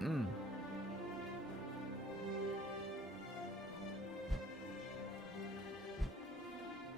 Mm.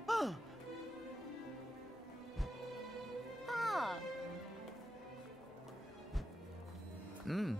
Ah. Mm.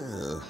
Hmm.